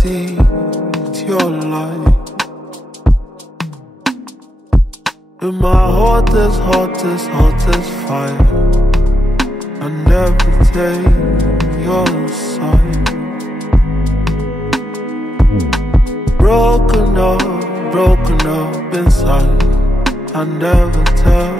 see your light. In my heart hottest, hottest, hottest fire, I never take your side. Broken up, broken up inside. I never tell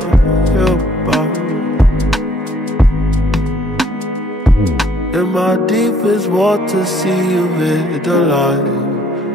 you about. In my deepest water, see you with the light.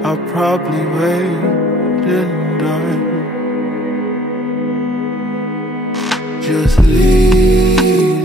I probably wait and die. Just leave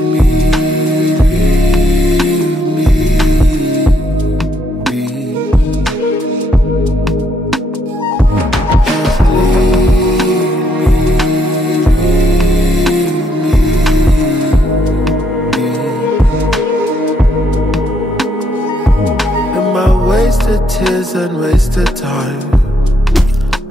tears and wasted time,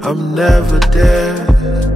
I'm never there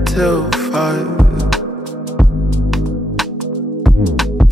till five.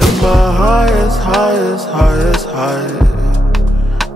In my highest, highest, highest high,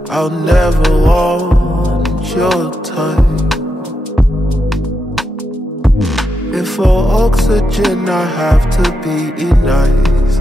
I'll never want your time. If for oxygen I have to be nice,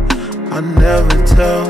I never tell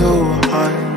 you hi.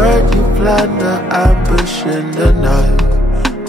Heard you plan the ambush in the night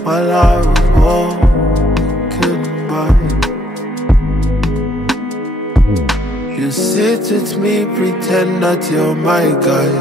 while I was walking by. You sit with me, pretend that you're my guy.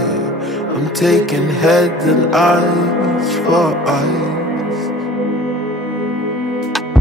I'm taking heads and eyes for eyes.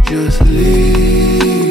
Just leave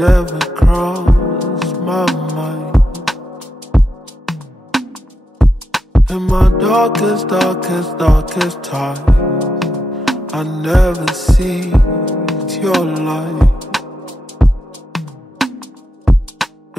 never crossed my mind. In my darkest, darkest, darkest times, I never see your light.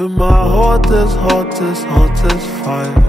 In my hottest, hottest, hottest fire,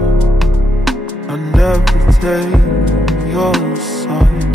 I never take your side.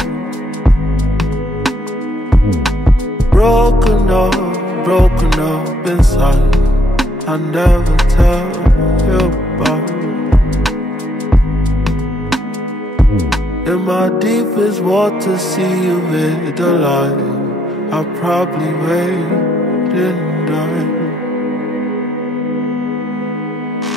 Broken up, broken up inside. I never tell you about. In my deepest water, see you with the light. I probably wait and die.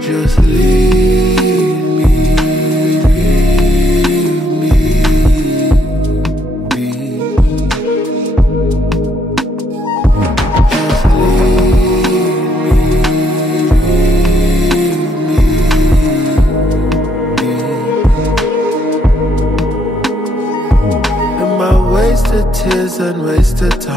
Just leave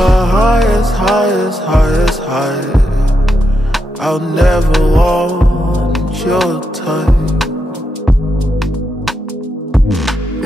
my highest, highest, highest high. I'll never want your time.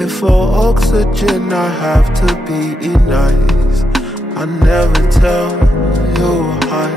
If for oxygen I have to be nice, I never tell you hi.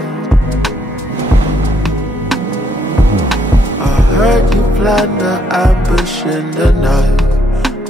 heard you planned the ambush in the night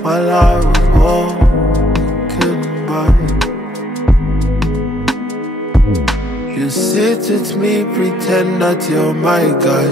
while I was walking by. You sit with me, pretend that you're my guy.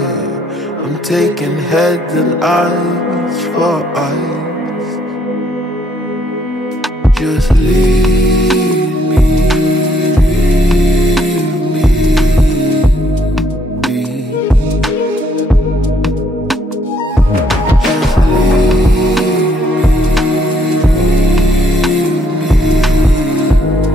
I'm taking head and eyes for eyes. Just leave.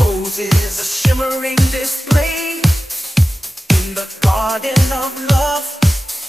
Roses, a shimmering display in the garden of love,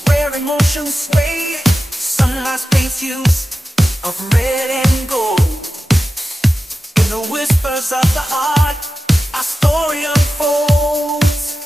where emotions sway. Sunlight paints hues of red and gold. In the whispers of the heart, our story unfolds.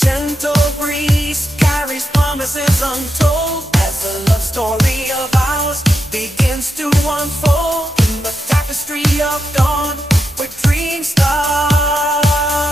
Gentle breeze carries promises untold as the love story of ours begins to unfold in the tapestry of dawn where dreams start.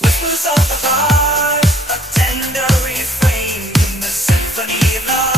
Whispers of the heart. Love.